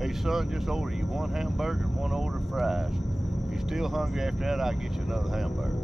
Hey son, just order you one hamburger and one order of fries. If you're still hungry after that, I'll get you another hamburger.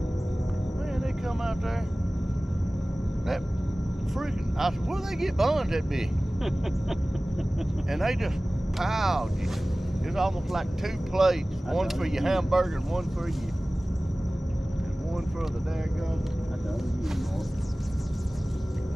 Man, they come out there. That freaking, I said, where they get buns that big? and they just piled you. It's almost like two plates, one for your hamburger and one for you. And one for the daggone. I know you Mark.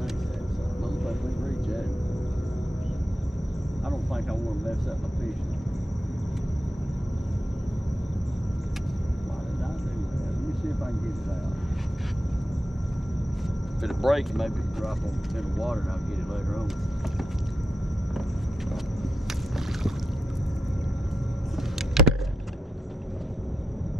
Thanks, that son. I don't think we reach that. I I want to mess up my fishing. Why did I do that? Let me see if I can get it out. If it'll break, maybe drop on in the water and I'll get it later on.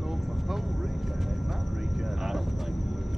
No, my pole reach out. It might reach out. I don't think it will.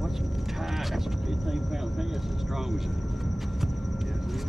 What's some tight? That's a 15 pound thing. That's as strong as Yes, it is.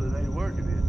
It ain't working it.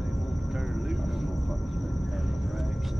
They won't turn loose. don't know if I can have it drags.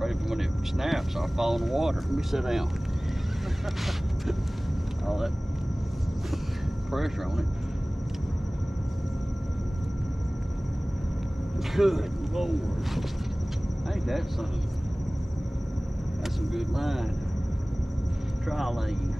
Ready for when it snaps, I'll fall in the water. Let me sit down. All that pressure on it. Good lord. Ain't that something? That's some good line. Try lane.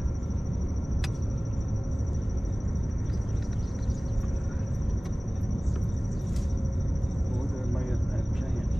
Boy, there may have a chance.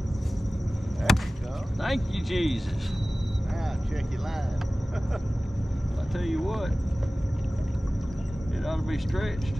There you go. Thank you, Jesus. Now check your line. I tell you what, it ought to be stretched.